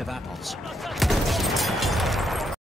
of apples.